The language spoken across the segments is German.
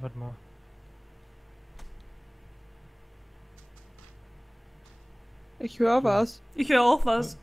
warte mal. Ich höre was. Ich höre auch was.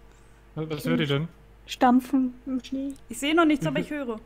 Was, was hört ihr denn? Stampfen im Schnee. Ich sehe noch nichts, Mhm. aber ich höre.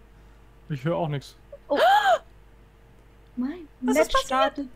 Ich höre auch nichts. Nein. Was ist passiert? startet.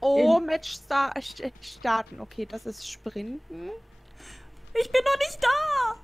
Oh, Match star st- starten. Okay, das ist Sprinten. Ich bin noch nicht da!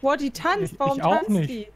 Boah, die tanzt. Ich- Warum ich auch tanzt nicht. die?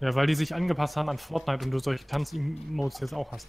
Ja, weil die sich angepasst haben an Fortnite und du solche Tanz-Emotes jetzt auch hast.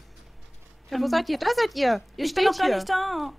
Ja, wo seid ihr? Da seid ihr. Ihr Ich bin steht noch gar nicht da.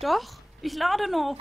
Doch. Ich lade noch.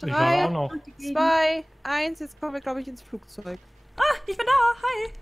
Ich Drei, auch noch. Zwei, eins. Jetzt kommen wir, glaube ich, ins Flugzeug. Ah, ich bin da. Hi.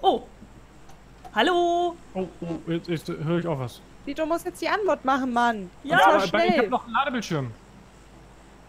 Oh. Hallo. Oh, oh, jetzt, jetzt höre ich auch was. Vito muss jetzt die Antwort machen, Mann. Ja, aber ich schnell. habe noch einen Ladebildschirm.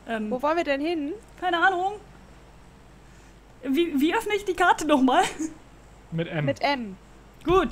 Ähm, Wo wollen wir denn hin? keine Ahnung. Wie, wie öffne ich die Karte nochmal? Mit M. Mit M. Gut.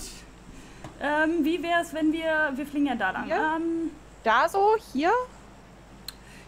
Ähm, wie wäre es, wenn wir... Wir fliegen ja da lang. Ja. Ähm, Da so? Hier?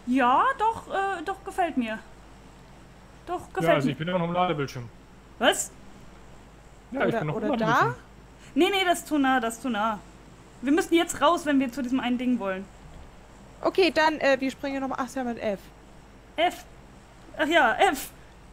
ja, doch, äh, doch, gefällt mir. Doch, ja, gefällt also mir. ich bin immer noch im Ladebildschirm. Was? Ja, ich Oder- bin noch oder im da? Nee, nee, das ist zu nah, das ist zu nah. Wir müssen jetzt raus, wenn wir zu diesem einen Ding wollen. Okay, dann, äh, wir springen nochmal. Ach, ja, mit F. F. Ach ja, F.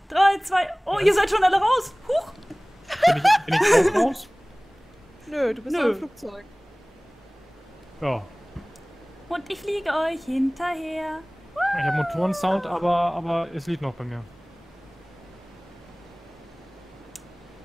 3, 2. Oh, ihr seid schon alle raus. Huch. Bin ich, bin ich auch raus? Nö, du bist Nö. noch im Flugzeug. Ja. Und ich fliege euch hinterher. Ich habe Motorensound, aber, aber es liegt noch bei mir.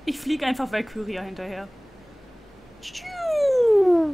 Ich fliege einfach Valkyria hinterher.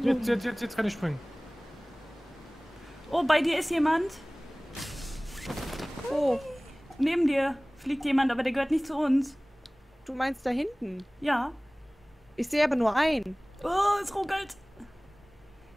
Jetzt, jetzt, jetzt, jetzt kann ich springen. Oh, bei dir ist jemand. Oh, Neben dir fliegt jemand, aber der gehört nicht zu uns. du meinst da hinten. Ja. Ich sehe aber nur einen. Oh, es ruckelt.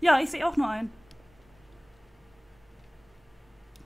Ja, ich sehe auch nur einen.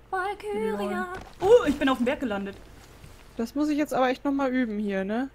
Valkyria. Oh, ich bin auf dem Berg gelandet. Das muss ich jetzt aber echt nochmal üben hier, ne?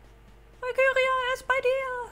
Valkyria, er ist bei dir.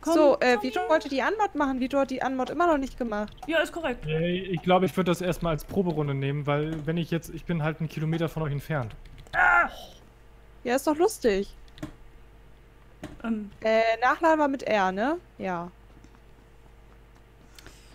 Komm so, äh, Vito wollte die Antwort machen. Vito hat die Antwort immer noch nicht gemacht. Ja, ist korrekt. Äh, Ich glaube, ich würde das erstmal als Proberunde nehmen, weil wenn ich jetzt, ich bin halt einen Kilometer von euch entfernt. Ja, ist doch lustig. Ähm, Äh, Nachladen war mit R, ne? Ja.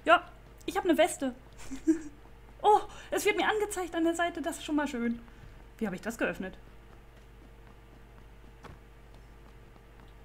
ja, ich habe eine Weste. oh, es wird mir angezeigt an der Seite, das ist schon mal schön. Wie habe ich das geöffnet?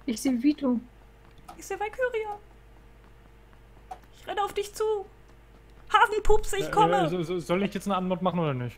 Ich sehe Vito. Ich sehe Valkyria. Ich renne auf dich zu. Hasenpups, ich Äh, komme. äh, so- soll ich jetzt eine Antwort machen oder nicht?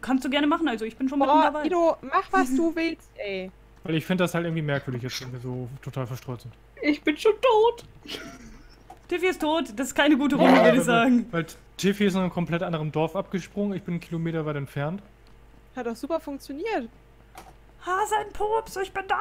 Kannst du gerne machen, also ich bin schon mal dabei. Vito, mach was du willst, ey. Weil ich finde das halt irgendwie merkwürdig jetzt, wenn wir so total verstreut sind. Ich bin schon tot. Tiffy ist tot, das ist keine gute Runde, würde ich sagen. Weil Tiffy ist in einem komplett anderen Dorf abgesprungen, ich bin einen Kilometer weit entfernt. Hat doch super funktioniert. Hasenpups, ich bin da.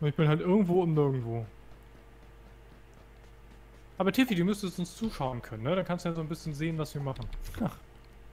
Und ich bin halt irgendwo und nirgendwo. Aber Tiffy, du müsstest uns zuschauen können, ne? Dann kannst du ja so ein bisschen sehen, was wir machen.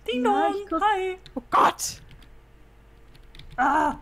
Ding Ja, dong, hi. Oh Gott! Ah.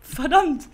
Verdammt.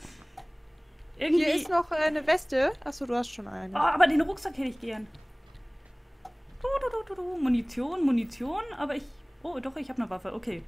Irgendwie. Hier ist noch eine Weste. Achso, du hast schon eine. Ah, aber den Rucksack hätte ich gern. Du, du, du, du, du. Munition, Munition, aber ich. Oh, doch, ich habe eine Waffe. Okay.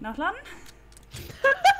Nachladen?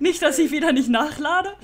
nicht, dass ich wieder nicht nachlade.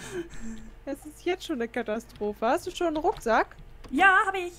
Es ist jetzt schon eine Katastrophe. Hast du schon einen Rucksack? Ja, habe ich.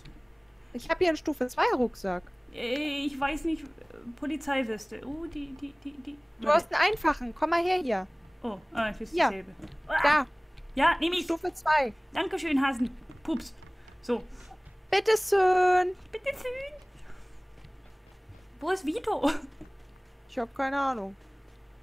Ich habe hier einen Stufe 2 Rucksack. Äh, Ich weiß nicht. Polizeiweste. Oh, die, die, die, die. Du hast einen einfachen. Komm mal her hier. Oh, ah, ich ist Ja. dasselbe. Ah, Da, Ja, nehme ich. Stufe 2. Dankeschön, Hasen. Pups. So, Bitteschön. bitte schön. Wo ist Vito? Ich habe keine Ahnung.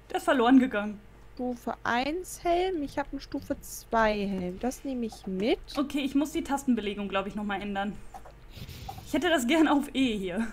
Der ist verloren gegangen. Stufe 1 Helm. Ich habe einen Stufe 2 Helm. Das nehme ich mit. Okay, ich muss die Tastenbelegung, glaube ich, nochmal ändern. Ich hätte das gern auf E hier.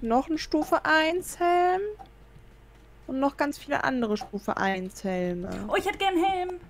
Noch ein Stufe 1 Helm. Und noch ganz viele andere Stufe 1 Helme. Oh, ich hätte gern Helm.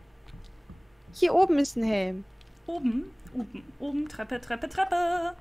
Hier oben ist ein Helm. Oben, oben, oben, Treppe, Treppe, Treppe.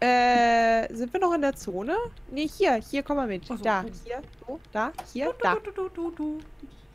Äh, sind wir noch in der Zone? Nee, hier. Hier, komm mal mit. So, da, oh. hier, so, da, hier, Du, da. du, du, du, du, du.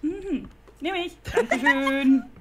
Mhm. Nehme ich. Dankeschön.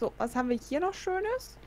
So, was haben wir hier noch Schönes?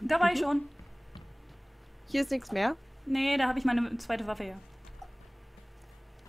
Da war ich schon. Hier ist nichts mehr. Nee, da habe ich meine zweite Waffe her.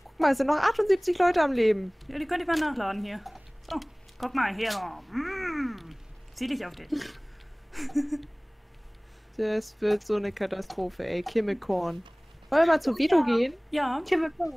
Guck mal, es sind noch 78 Leute am Leben. Ja, die könnte ich mal nachladen hier. So, guck mal, hier. Mm, zieh dich auf dich. Das wird so eine Katastrophe, ey. Kimmelkorn. Wollen wir mal zu Vito gehen? Ja, Chemical.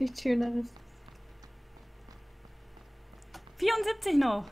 Nichts Schöneres. 74 noch.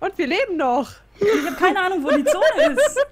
Und wir leben noch. Ich habe keine Ahnung, wo die Zone ist.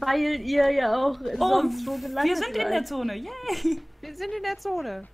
Weil ihr ja auch Oh, sonst wo gelandet wir sind in der seid. Zone. Yay. Wir sind in der Zone.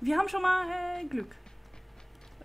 Wir haben schon mal äh, Glück.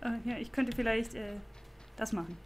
Äh, ja, ich könnte vielleicht äh, das machen.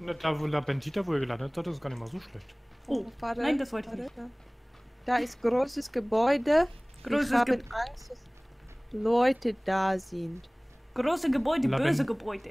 Na, Da, wo La Bendita wohl gelandet hat, ist gar nicht mal so schlecht. Oh, warte. nein, das wollte ich nicht. Da. da ist großes Gebäude. Großes ich habe Ge Angst, dass Leute da sind. große Gebäude, La böse Ben- Gebäude.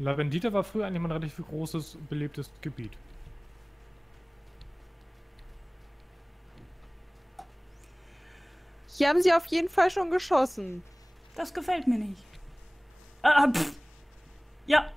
La Bendita war früher eigentlich mal ein relativ großes, belebtes Gebiet. Hier haben sie auf jeden Fall schon geschossen. Das gefällt mir nicht. Ah, pff. Ja,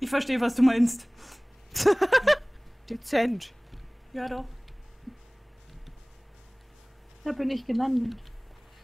ich verstehe, was du meinst. Dezent. Ja, doch. Da bin ich gelandet.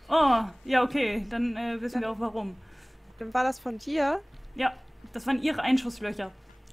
Oh, ja, okay. Dann äh, wissen wir auch warum. Dann war das von dir. Ja, das waren ihre Einschusslöcher.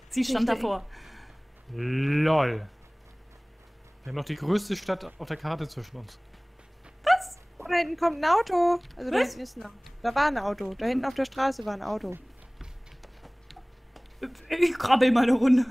Sie stand Richtig. davor. LOL. Wir haben noch die größte Stadt auf der Karte zwischen uns. Oh, da hinten kommt ein Auto. Also da Was? hinten ist ein Auto. Da war ein Auto. Da hinten auf der Straße war ein Auto. Ich krabbel mal eine Runde.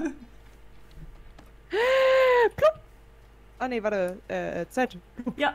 Ah nee, warte. Äh, äh, Z. Ja,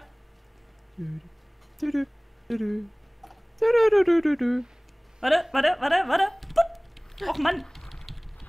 düdü, düdü. warte, warte, warte, warte. Pup. Och Mann.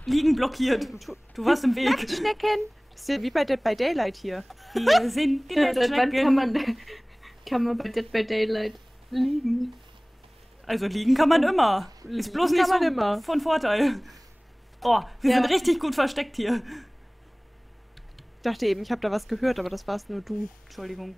Liegen blockiert. Du warst im Weg. Nacktschnecken. Ist ja wie bei Dead by Daylight hier. Wir sind die Ja, wann kann man, kann man bei Dead by Daylight liegen? Also liegen kann man immer. Ist Liegen bloß kann nicht man so immer. von Vorteil. Oh, wir Ja. sind richtig gut versteckt hier. Ich dachte eben, ich habe da was gehört, aber das warst nur du. Entschuldigung.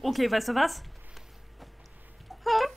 Okay, weißt du was?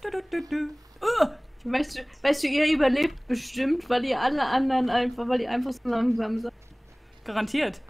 Du, du, du, du. Uh, Weißt du, weißt du, ihr überlebt bestimmt, weil ihr alle anderen einfach, weil ihr einfach so langsam seid. garantiert.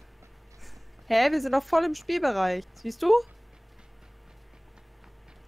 Hä, wir sind doch voll im Spielbereich. Siehst du?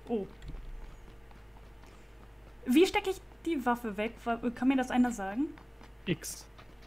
Oh. Wie stecke ich die Waffe weg? Kann mir das einer sagen? X.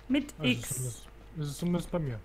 Mit Also X. Das ist zumindest bei mir.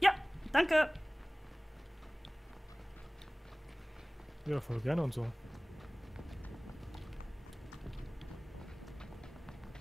Ja, danke. Ja, voll gerne und so.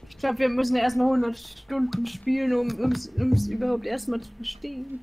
Ich glaube, wir müssen erstmal 100 Stunden spielen, um es überhaupt erstmal zu verstehen.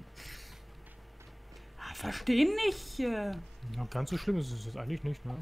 Ah, Verstehen nicht. äh. Ja, ganz so schlimm ist es jetzt eigentlich nicht, ne?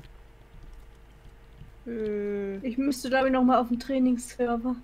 Äh, Ich müsste, glaube ich, nochmal auf den Trainingsserver.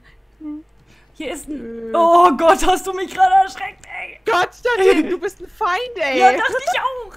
Hier ist ein. äh. Oh Gott, hast du mich gerade erschreckt, ey. Gott, Stadtin, du bist ein Feind, ey. Ja, dachte ich auch.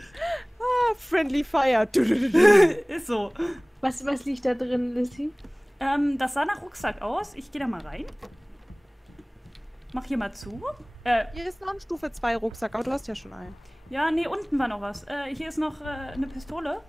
ah, friendly Fire. Du, du, du, du. Ist so. Was, was liegt da drin, Lissy? Ähm, das sah nach Rucksack aus. Ich gehe da mal rein. Mach hier mal zu. Äh, Hier ist noch ein Stufe 2 Rucksack, aber du hast ja schon einen. ja, nee, unten war noch was. Äh, hier ist noch äh, eine Pistole.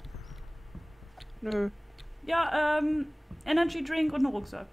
Nö. Ja, ähm, Energy Drink und ein Rucksack.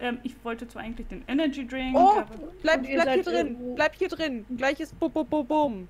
Ähm, ich wollte zwar eigentlich den Energy Drink, Oh, bleib, bleib hier drin. irgendwo- Bleib hier drin. Gleich ist bum, bum, bum, bum.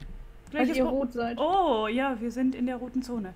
gleich Weil ist ihr rot seid. Oh, ja, wir sind in der roten Zone.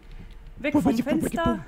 Weg vom Fenster.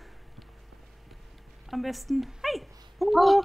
Am besten. Hi! Oh.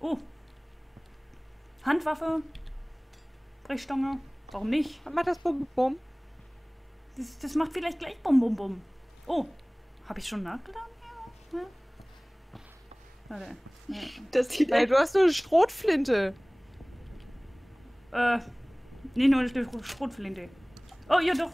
Oh. Handwaffe. Brechstange. Warum nicht? Mach das bum, bum, bum. Das, das macht vielleicht gleich Bum Bum Bum. Oh. Habe ich schon nachgeladen? Ja. ja. Warte. Das sieht Ey, du hast nur eine Schrotflinte. Äh. Nee, nur eine Schrotflinte. Oh, ja doch.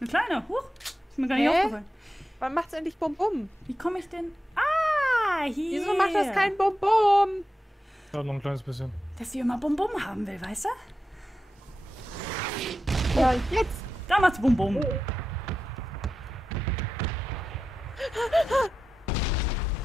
Eine kleine. Huch. Ist mir gar nicht Hä? aufgefallen. Wann macht's endlich bum, bum? Wie komme ich denn? Ah, hier. Wieso macht das kein bum, bum? Ja, noch ein kleines bisschen. Dass sie immer Bum Bum haben will, weißt du? Ja, jetzt. Da macht's Bum Bum.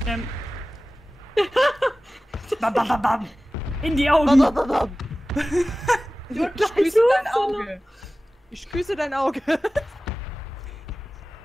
ähm. Bam, bam, bam, bam. In die Bam, Augen. bam, bam, bam. Ich küsse dein Auge. Ich küsse dein Auge.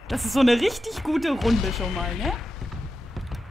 Das ist so eine richtig gute Runde schon mal, ne?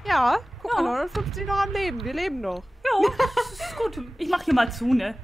Ja, guck Ja. mal, 59 noch am Leben. Wir leben noch. Ja, das ist gut. Ich mach hier mal zu, ne?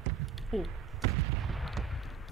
Oh.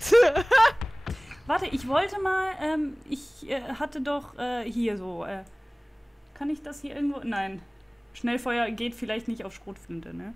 Warte, ich wollte mal, ähm, ich äh, hatte doch äh, hier so, äh, kann ich das hier irgendwo? Nein. Schnellfeuer geht vielleicht nicht auf Schrotflinte, ne?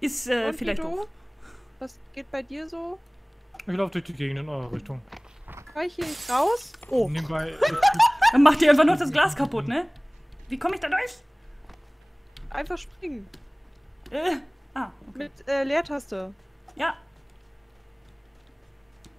Ist äh, Und vielleicht Vito? doof. Was geht bei dir so? Ich laufe durch die Gegend in eure Richtung. Kann ich hier nicht raus? Oh, Nebenbei. Dann macht ihr einfach noch das Glas kaputt, ne? Wie komme ich da durch? einfach springen. Äh, ah, okay. Mit äh, Leertaste. Ja.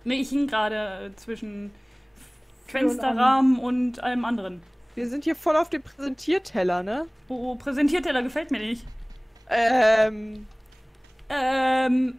Nee, ich hing gerade äh, zwischen Fensterrahmen und allem anderen. Wir sind hier voll auf dem Präsentierteller, ne? Oh, oh, Präsentierteller gefällt mir nicht. Ähm, Ähm,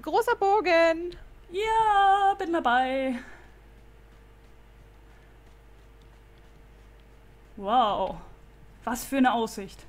großer Bogen. ja, bin dabei. Wow. Was für eine Aussicht.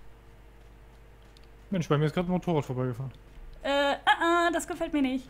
Mensch, bei mir ist gerade ein Motorrad vorbeigefahren. Äh, ah, ah, das gefällt mir nicht.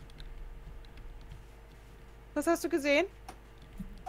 Was hast du gesehen?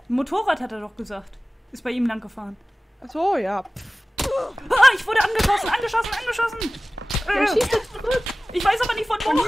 Motorrad hat er doch gesagt. Ist bei ihm lang gefahren. Ach so, ja. Ah, ich wurde angeschossen, angeschossen, angeschossen. Äh, schießt er zurück. ich weiß aber nicht von wo.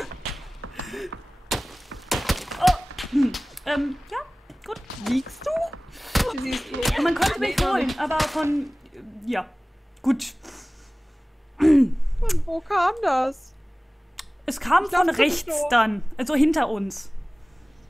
Oh. Hm. Ähm, ja, gut. Liegst du? Du siehst so. Man konnte mich holen, aber von. Ja. Gut. Und wo kam das? Es kam Ich von rechts dann. Also hinter uns.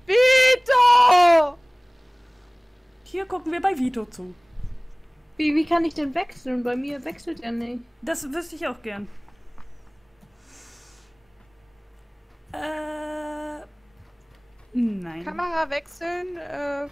Vito! Hier gucken wir bei Vito zu. Wie, wie kann ich denn wechseln? Bei mir wechselt er nicht. Das wüsste ich auch gern. Äh. Nein. Kamera wechseln, äh,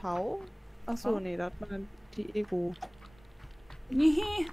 V? Ach so, V? nee, da hat man dann die Ego. Nee.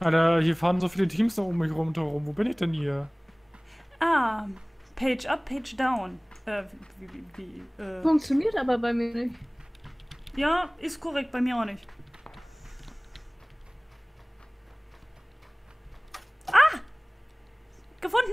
Alter, hier fahren so viele Teams da um mich rum. Wo bin ich denn hier? Ah. Page up, page down. Äh, wie, wie, wie, äh. Funktioniert aber bei mir nicht. Ja, ist korrekt, bei mir auch nicht. Ah! Gefunden!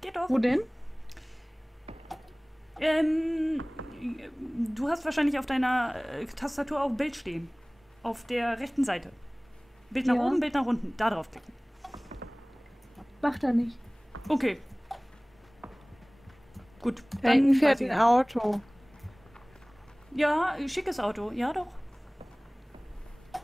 Geht doch. Wo denn? Ähm, du hast wahrscheinlich auf deiner äh, Tastatur auf Bild stehen. Auf der rechten Seite. Bild nach Ja. oben, Bild nach unten. Da drauf klicken. Macht er nicht. Okay. Gut. Da hinten fährt ein Auto. Ja, schickes Auto. Ja, doch.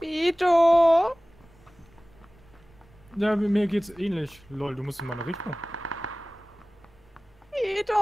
Vito! Ja, mir geht's ähnlich. Lol, du musst in meine Richtung. Vito!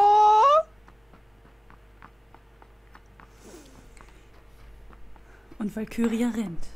Und Valkyria rennt.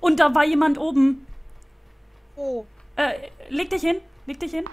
Und da war jemand oben. Oh, Äh, leg dich hin. Leg dich hin.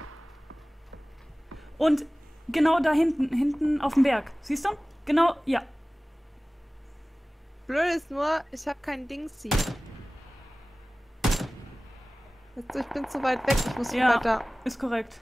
Und genau da hinten, hinten auf dem Berg. Siehst du? Genau, ja. blöd ist nur, ich habe kein Dingsi. Jetzt, ich bin zu weit weg, ich muss Ja. weiter. Ist korrekt.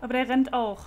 Aber der rennt auch.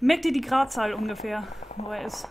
Merkt ihr die Gradzahl ungefähr, wo er ist?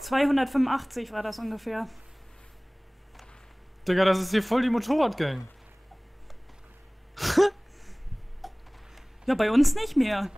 285 war das ungefähr. Digga, das ist hier voll die Motorradgang. Ja, bei uns nicht mehr.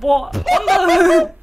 Boah. Bombe.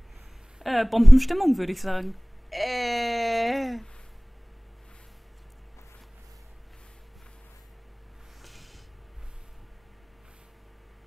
äh, Bombenstimmung, würde ich sagen. Äh.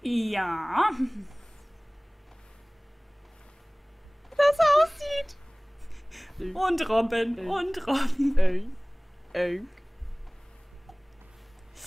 Ja. Das aussieht. Und Robin. Und Robin. Ey. Ey.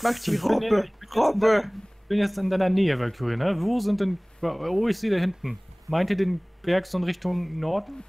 Mach die Robbe. Robbe. Ich bin jetzt in deiner Nähe, Valkyrie, ne? Wo sind denn. Oh, ich sehe da hinten. Meint ihr den Berg so in Richtung Norden?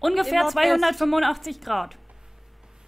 Ungefähr Nordwest. 285 Grad.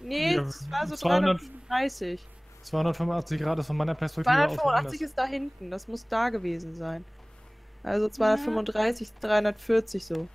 Nee, Ja, es war so 200 335. 285 Grad ist von meiner Perspektive aus 285 woanders. ist da hinten. Das muss da gewesen sein. Also 235, 340 so.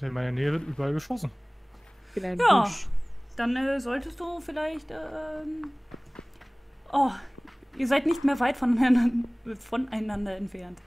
In meiner Nähe wird überall geschossen. Ein Ja. Busch. Dann äh, solltest du vielleicht. Ähm, oh, ihr seid nicht mehr weit voneinander, voneinander entfernt.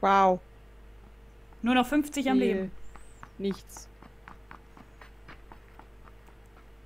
Wow. Nur noch 50 am. Leben. Nichts.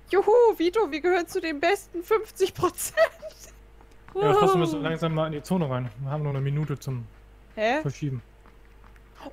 Juhu, Vito, wir gehören zu den besten 50 Prozent. Ja, trotzdem Wuhu. müssen wir langsam mal in die Zone rein. Wir haben nur eine Minute zum Hä? Verschieben.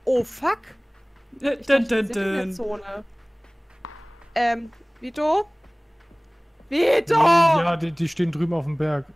Oh, fuck. Ich dun, dachte, wir dun, sind in der dun. Zone. Ähm, Vito? Vito! Ja, die, die stehen drüben auf dem Berg.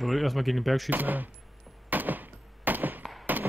Oder erstmal gegen den Berg schießen. ey.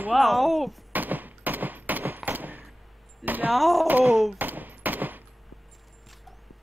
Wow. Lauf! Lauf!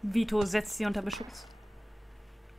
Vito setzt sie unter Beschutz.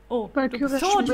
Oh, du Valkyrie bist tot.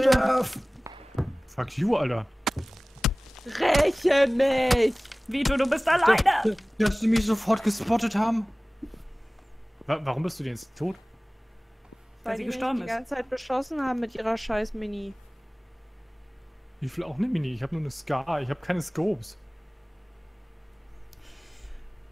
Fuck you, Alter. Räche mich! Vito, du bist alleine. Dass sie mich sofort gespottet haben. Wa warum bist du denn jetzt tot? Weil sie die mich gestorben die ist. ganze Zeit beschossen haben mit ihrer scheiß Mini. Ich will auch eine Mini. Ich habe nur eine Scar. Ich habe keine Scopes.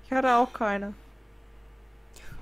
Ich hatte auch keine.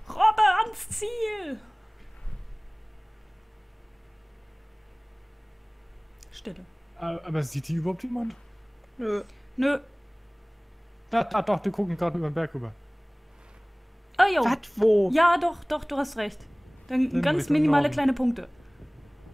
Robbe ans Ziel. Stille. Aber sieht die überhaupt jemand? Nö. Nö. Da, da doch, die gucken gerade über den Berg rüber. Jo. Was, wo? Ja, doch, doch, du hast recht. Dann Dann ganz minimale Norden. kleine Punkte.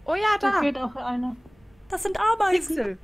Oh ja, Da da! fehlt auch einer. Das sind Ameisen. Pixel!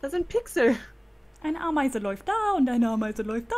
Das sind Pixel! Eine Ameise läuft da und eine Ameise läuft da.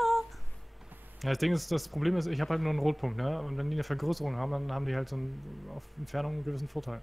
Ja, das Ding ist, das Problem ist, ich habe halt nur einen Rotpunkt, ne? Und wenn die eine Vergrößerung haben, dann haben die halt so einen, auf Entfernung einen gewissen Vorteil.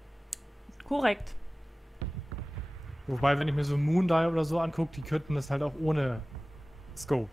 Korrekt. Wobei, wenn ich mir so Moondial oder so angucke, die könnten das halt auch ohne Scope.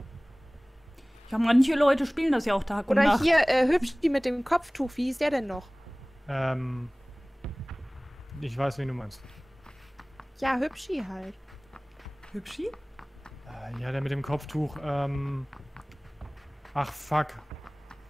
Ja, manche Leute spielen das ja auch Tag und Oder Nacht. hier, äh, hübsch die mit dem Kopftuch, wie hieß der denn noch? Ähm, ich weiß, wen du meinst. Ja, Hübschi halt. Hübschi? Äh, ja, der mit dem Kopftuch, ähm. Ach, fuck.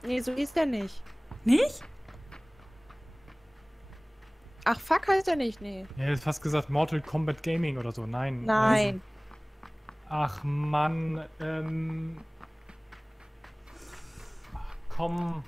Nee, so hieß der nicht. Nicht? Ach, fuck heißt er nicht, nee. Ja, jetzt fast gesagt Mortal Kombat Gaming oder so. Nein. Nein. Ach, Mann, ähm. Komm.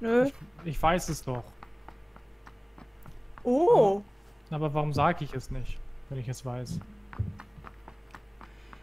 Nö. Ich, ich weiß es doch. Oh. Aber warum sage ich es nicht, wenn ich es weiß?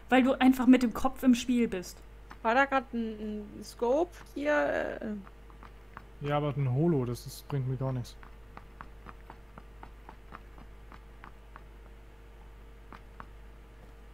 Weil du einfach mit dem Kopf im Spiel bist. War da gerade ein, ein Scope hier? Äh, Ja, aber ein Holo, das ist, bringt mir gar nichts.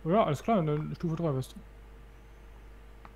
Ja, alles klar, in der Stufe 3 bist du.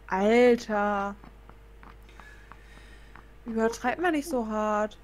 Alter. Übertreibt man nicht so hart.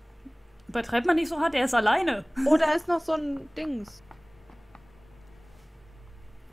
Übertreibt man nicht so hart, er ist alleine. Oh, da ist noch so ein Dings.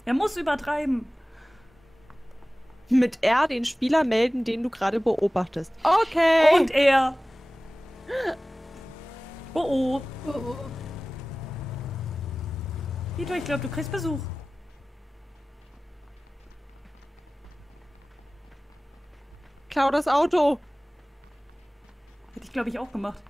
Er muss übertreiben. Mit R den Spieler melden, den du gerade beobachtest. Okay. Und er. Oh oh. Oh, oh. Vito, ich glaube, du kriegst Besuch. Klau das Auto. Ich, glaube ich, auch gemacht.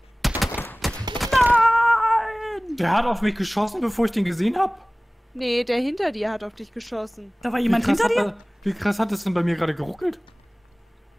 Nein! Der hat auf mich geschossen, bevor ich den gesehen habe? Nee, der hinter dir hat auf dich geschossen. Da war jemand hinter dir? Wie krass hat es denn bei mir gerade geruckelt?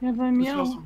Ja, bei Das mir war auch.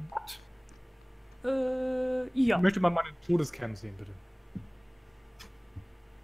so-? Äh, ja. Ich möchte mal meine Todescam sehen, bitte.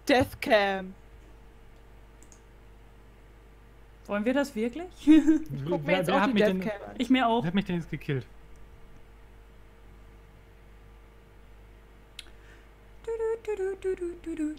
Deathcam. Wollen wir das wirklich? Guck mir jetzt wer, auch die Deathcam an. ich mir auch. wer hat mich denn jetzt gekillt? Du, du, du, du, du, du, du.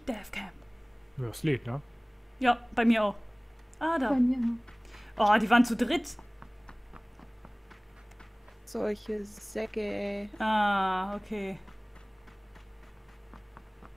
Deathcam. Ja, es lädt, ne? Ja, bei mir auch. Ah, Bei da. mir auch. Oh, die waren zu dritt. Solche Säcke, ey. Ah, okay.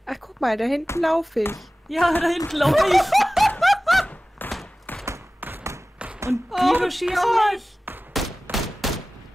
Ach, guck mal, da hinten laufe ich. Ja, da hinten laufe ich. Und Oh die beschießen Gott. mich.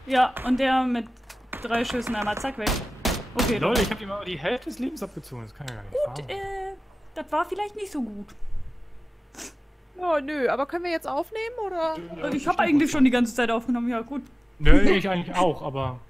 Ja, und der mit drei Schüssen einmal zack weg. Okay, Leute, ich habe ihm aber die Hälfte des Lebens abgezogen. Das kann ja gar nicht wahr sein. äh, das war vielleicht nicht so gut. Oh, nö, aber können wir jetzt aufnehmen, oder? Äh, ich habe eigentlich schon die ganze Zeit aufgenommen. Ja, gut. Nö, ich eigentlich auch, aber.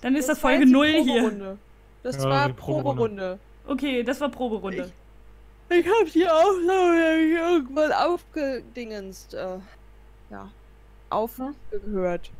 Dann ist das, war Folge jetzt die 0 hier. Proberunde. Das Ja, war Proberunde. Proberunde. Okay, das war Proberunde. Ich hab die Aufnahme irgendwann aufgedingenst. Äh, ja. Aufgehört.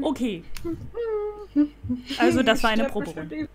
Okay. Also, das war eine Proberunde.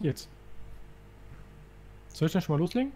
Jetzt. Soll ich dann schon mal loslegen?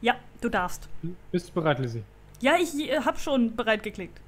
Ja, du darfst. Bist du bereit, Lizzie? Ja, ich äh, hab schon bereit geklickt.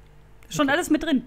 Schon alles mit drin.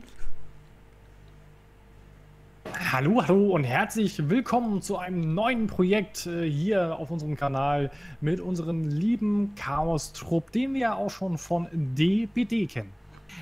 Hallo, hallo und herzlich willkommen zu einem neuen Projekt äh, hier auf unserem Kanal mit unserem lieben Chaos-Trupp, den wir ja auch schon von DBD kennen.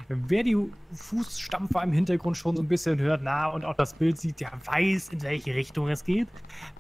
Wer die Fußstampfer im Hintergrund schon so ein bisschen hört, na, und auch das Bild sieht, der weiß, in welche Richtung es geht.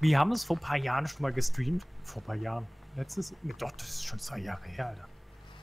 Wir haben es vor ein paar Jahren schon mal gestreamt. Vor ein paar Jahren. Letztes, nee, doch, das ist schon zwei Jahre her, Alter.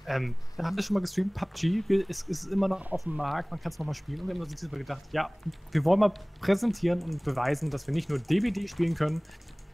Ähm, da haben wir schon mal gestreamt, PUBG ist, ist immer noch auf dem Markt, man kann es nochmal spielen. Und wir haben uns gedacht, ja, wir wollen mal präsentieren und beweisen, dass wir nicht nur DBD spielen können,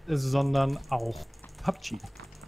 äh, sondern auch PUBG.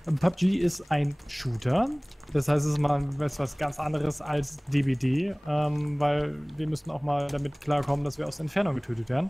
PUBG ist ein Shooter, das heißt, es ist mal was, ganz anderes als DBD, ähm, weil wir müssen auch mal damit klarkommen, dass wir aus der Entfernung getötet werden.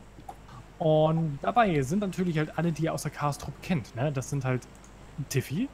Und dabei sind natürlich halt alle, die ihr aus der Chaos-Trupp kennt. Ne? Das sind halt Tiffy,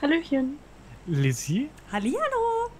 Hallöchen. Lizzie Hallihallo!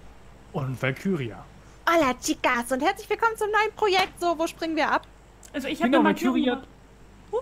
und Valkyria. Hola, Chicas und herzlich willkommen zum neuen Projekt. So, wo springen wir ab? Also ich habe Genau, Valkyria.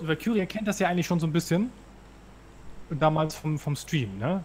Valkyria kennt das ja eigentlich schon so ein bisschen. Damals vom, vom Stream, ne?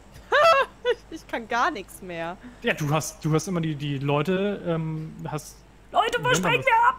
Ich kann gar nichts mehr. Ja, du hast, du hast immer die, die Leute, ähm, hast. Leute, wo Nimm springen wir ab?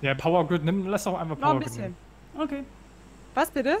Ja, Power Grid, nimm, lass doch einfach Noch ein Power Grid. bisschen. nehmen. Okay. Was bitte?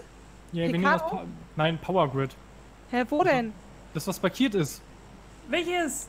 Ja, wir nehmen das? Pa- Nein, Power Grid. Hä, wo denn? Das, was markiert ist. Welches?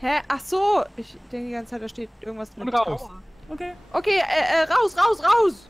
Hä? Ach so. Ich denke die ganze Zeit, da steht irgendwas Und mit raus. Okay. Okay, äh, äh, raus, raus, raus!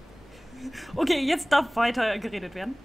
Okay, jetzt darf weiter geredet werden.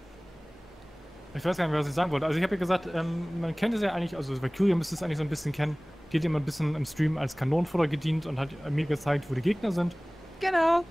Ich weiß gar nicht mehr, was ich sagen wollte. Also ich habe ja gesagt, ähm, man kennt es ja eigentlich, also Valkyria müsste es eigentlich so ein bisschen kennen. Die hat immer ein bisschen im Stream als Kanonenfutter gedient und hat mir gezeigt, wo die Gegner sind. Genau.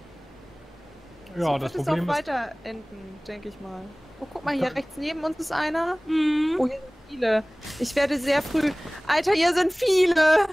Ja, so das wird Problem es auch ist, weiter enden, denke ich mal. Oh, guck mal, hier rechts neben uns ist einer. Hm. Oh, hier sind viele. Ich werde sehr früh... Alter, hier sind viele!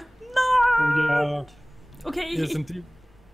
oh ja, Okay, ich, hier ich, sind die,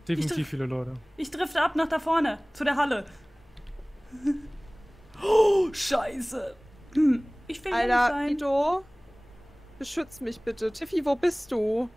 definitiv viele Leute. ich drifte ab nach da vorne, zu der Halle. Oh, scheiße. Hm, Ich will hier nicht Alter, sein. Vito, beschütz mich bitte. Tiffy, wo bist du?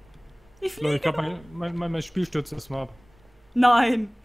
Ich Leute, fliege ich glaube, mein, mein, mein, mein Spiel stürzt erstmal ab. Nein.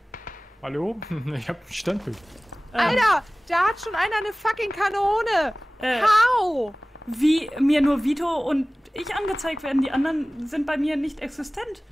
Hallo? Ich habe ein Standbild. Ähm, Alter, da hat schon einer eine fucking Kanone! äh, Hau! wie mir nur Vito und ich angezeigt werden. Die anderen sind bei mir nicht existent.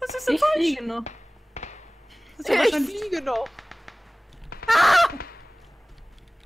Was ist denn Ich falsch? fliege noch. Das ist ja Ich fliege noch.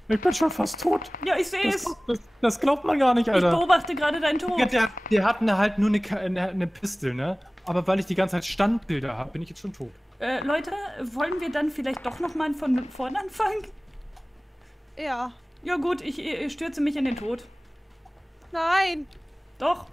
Ich bin schon fast tot. ja, ich sehe Das, es. das, das glaubt man gar nicht, Ich Alter. beobachte gerade deinen Tod. Ja, der, der hat eine, halt nur eine, eine, eine Pistole, ne? Aber weil ich die ganze Zeit Standbilder habe, bin ich jetzt schon tot. Äh, Leute, wollen wir dann vielleicht doch nochmal von vorne anfangen? Ja. Ja gut, ich, ich stürze mich in den Tod. Nein. Doch.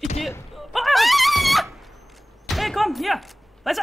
Ich gehe... Ah! Hey, komm, hier. Weißt du?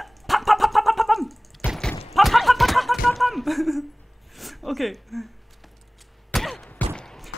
Pam. Okay.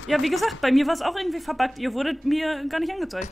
Ja, wie gesagt, bei mir war es auch irgendwie verbuggt. Ihr wurdet mir gar nicht angezeigt.